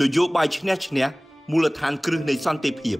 នយោបាយឈ្នះឈ្នះមូលដ្ឋានគ្រឹះនៃសន្តិភាព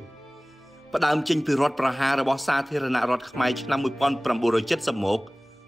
ផ្ដើមចេញពីរដ្ឋប្រហាររបស់សាធារណរដ្ឋខ្មែរឆ្នាំ1970មក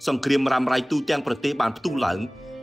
សង្គ្រាមរ៉ាំរ៉ៃទូទាំងប្រទេសបានផ្ទុះឡើង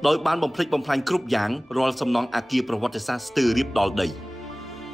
ដោយបានបំផ្លិចបំផ្លាញគ្រប់យ៉ាងរាល់សំណង់អគារប្រវត្តិសាស្ត្រស្ទើររៀបដល់ដី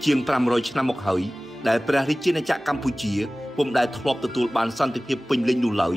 ជាង500ឆ្នាំមកហើយដែលព្រះរាជាណាចក្រកម្ពុជាពុំដែលធ្លាប់ទទួលបានសន្តិភាពពេញលេញនោះឡើយ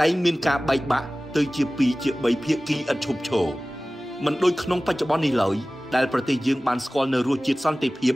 តែមានការបែកបាក់ទៅជា2ជា3ភាគីឥតឈប់ឈរមិនដូចក្នុងបច្ចុប្បន្ននេះឡើយ ដែលប្រទេសយើងបានស្គាល់នៅរសជាតិសន្តិភាព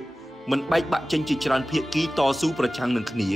មិនបែកបាក់ចេញជាច្រើនភាគីតស៊ូប្រឆាំងនឹងគ្នា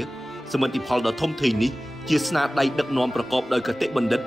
សមិទ្ធផលដ៏ធំធេងនេះជាស្នាដៃដឹកនាំប្រកបដោយកតេបណ្ឌិត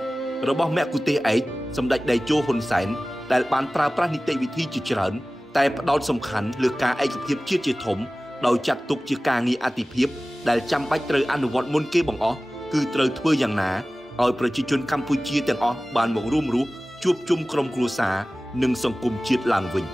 របស់មគ្គុទេសឯកសម្ដេចដេជោហ៊ុនសែនដែលបានប្រើប្រាស់នីតិវិធីជាច្រើន តែផ្ដោតសំខាន់លើការឯកភាពជាតិជាធំដោយចាត់ទុកជាការងារអតិភិបដែលចាំបាច់ត្រូវអនុវត្តមុនគេបង្អស់គឺត្រូវធ្វើយ៉ាងណាឲ្យប្រជាជនកម្ពុជាទាំងអស់បានមករួមរស់ជួបជុំក្រុមគ្រួសារនិងសង្គមជាតិឡើងវិញ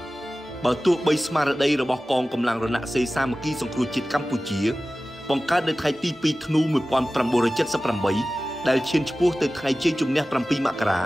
បើទោះបីស្មារតីរបស់កងកម្លាំងរណសេរីសាមគ្គីសង្គ្រោះជាតិកម្ពុជា បង្កើតនៅថ្ងៃទី2ធ្នូ1978ដែលឈានឆ្ពោះទៅថ្ងៃជ័យជំនះ7មករា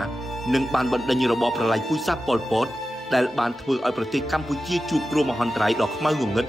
និងបានបណ្ដេញរបបប្រល័យពូជសាសន៍ប៉ុលពតដែលបានធ្វើឲ្យប្រទេសកម្ពុជាជួបគ្រោះមហន្តរាយដ៏ខ្មៅងងឹត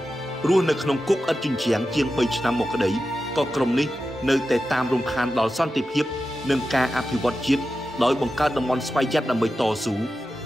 រស់នៅក្នុងគុកឥតជញ្ជាំងជាង3ឆ្នាំមកក្តីក៏ក្រុមនេះនៅតែតាមរំខានដល់សន្តិភាព និងការអភិវឌ្ឍជាតិដោយបង្កើតតំបន់ស្វ័យយ័តដើម្បីតស៊ូ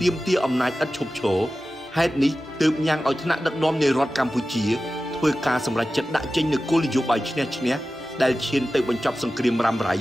ទាមទារអំណាចឥតឈប់ឈរ ហេតុនេះទើបញ៉ាំងឲ្យថ្នាក់ដឹកនាំនៃរដ្ឋកម្ពុជាធ្វើការសម្រេចចិត្តដាក់ចេញនូវគោលនយោបាយឈ្នះឈ្នះដែលឈានទៅបញ្ចប់សង្គ្រាមរ៉ាំរ៉ៃ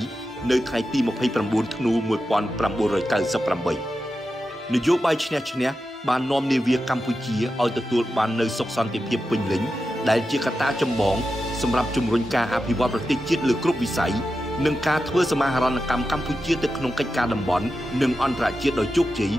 នៅថ្ងៃទី29ធ្នូ1988នយោបាយឈ្នះឈ្នះបាននាំនាវាកម្ពុជាឲ្យទទួលបាននូវសុខសន្តិភាពពេញលេញដែលជាកត្តាចម្បងសម្រាប់ជំរុញការអភិវឌ្ឍប្រទេសជាតិលើគ្រប់វិស័យនិងការធ្វើសមាហរណកម្មកម្ពុជាទៅក្នុងកិច្ចការតំបន់និងអន្តរជាតិដោយជោគជ័យ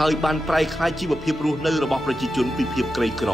ហើយបានប្រែក្លាយជីវភាពរស់នៅរបស់ប្រជាជនពីភាពក្រីក្រ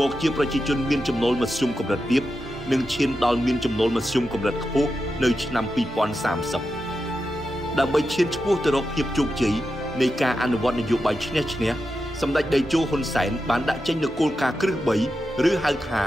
មកជាប្រជាជនមានចំណូលមធ្យមកម្រិតទាបនិងឈានដល់មានចំណូលមធ្យមកម្រិតខ្ពស់នៅឆ្នាំ2030ដើម្បីឈានឆ្ពោះទៅរកភាពជោគជ័យនៃការអនុវត្តនយោបាយឈ្នះឈ្នះសម្ដេចតេជោហ៊ុនសែនបានដាក់ចេញនូវគោលការណ៍គ្រឹះ3ឬហៅថា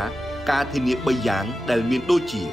ការធានា3យ៉ាងដែលមានដូចជា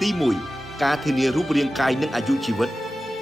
ទី1ការធានារូបរាងកាយនិងអាយុជីវិត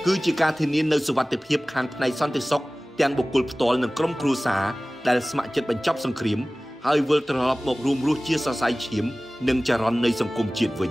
គឺជាការធានានូវសុវត្ថិភាពខាងផ្នែកសន្តិសុខ ទាំងបុគ្គលផ្ទាល់និងក្រុមគ្រួសារដែលស្ម័គ្រចិត្តបញ្ចប់សង្គ្រាមហើយវិលត្រឡប់មករួមរស់ជាសរសៃឈាម និងចរន្តនៃសង្គមជាតិវិញ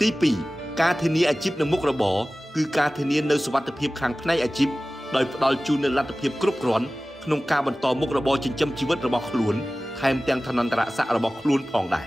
ទី2ការធានាអាជីពនិងមុខរបរគឺការធានានូវសុវត្ថិភាពខាងផ្នែកអាជីពដោយផ្ដល់ជូននូវលទ្ធភាពគ្រប់គ្រាន់ក្នុងការបន្តមុខរបរចិញ្ចឹមជីវិតរបស់ខ្លួនថែមទាំងឋានន្តរស័ក្តិរបស់ខ្លួនផងដែរ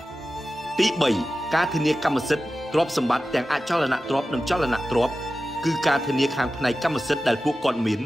ទី3ការធានាកម្មសិទ្ធិទ្រព្យសម្បត្តិទាំងអចលនទ្រព្យនិងចលនទ្រព្យគឺការធានាខាងផ្នែកកម្មសិទ្ធិដែលពួកគាត់មាន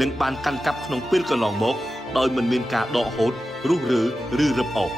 និងបានកាន់កាប់ក្នុងពេលកន្លងមកដោយមិនមានការដកហូតរុះរើឬរឹបអូស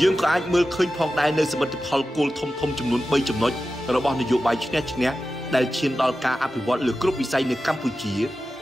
យើងក៏អាចមើលឃើញផងដែរនៅសមិទ្ធផលគោលធំធំចំនួន3ចំណុចរបស់នយោបាយឈ្នះឈ្នះដែលឈានដល់ការអភិវឌ្ឍលើគ្រប់វិស័យនៅកម្ពុជា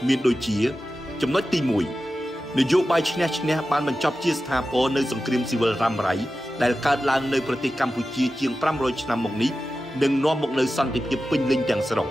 មានដូចជា ចំណុចទី1នយោបាយឈ្នះឈ្នះបានបញ្ចប់ជាស្ថាពរនៅសង្គ្រាមស៊ីវិលរ៉ាំរ៉ៃដែលកើតឡើងនៅប្រទេសកម្ពុជាជាង500ឆ្នាំមកនេះនិងនាំមកនូវសន្តិភាពពេញលេញទាំងស្រុង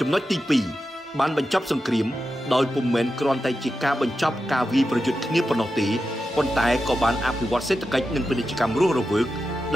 ចំណុចទី2 បានបញ្ចប់សង្គ្រាមដោយពុំមែនគ្រាន់តែជាការបញ្ចប់ការវាយប្រយុទ្ធគ្នាប៉ុណ្ណោះទេប៉ុន្តែក៏បានអភិវឌ្ឍសេដ្ឋកិច្ចនិងពាណិជ្ជកម្មរស់រវើក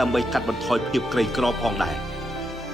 ដើម្បីកាត់បន្ថយភាពក្រីក្រផងដែរ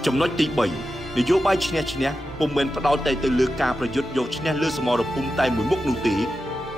ចំណុចទី3នយោបាយឈ្នះឈ្នះពុំមែនផ្ដោតតែទៅលើការប្រយុទ្ធយកឈ្នះលើសមរភូមិតែមួយមុខនោះទេ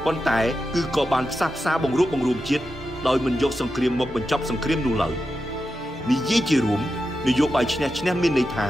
ប៉ុន្តែគឺក៏បានផ្សះផ្សាបង្រួបបង្រួមជាតិដោយមិនយកសង្គ្រាមមកបញ្ចប់សង្គ្រាមនោះឡើយនិយាយជារួមនយោបាយឈ្នះឈ្នះមានន័យថា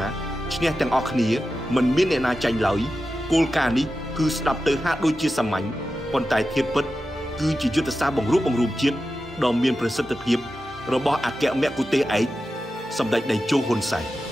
ឈ្នះទាំងអស់គ្នាមិនមានអ្នកណាចាញ់ឡើយ គោលការណ៍នេះគឺស្ដាប់ទៅហាក់ដូចជាសាមញ្ញប៉ុន្តែធៀបពិត គឺជាយុទ្ធសាស្ត្របង្រួបបង្រួមជាតិដ៏មានប្រសិទ្ធភាពរបស់អគ្គមគ្គុទេសឯកសម្ដេចតេជោហ៊ុនសែន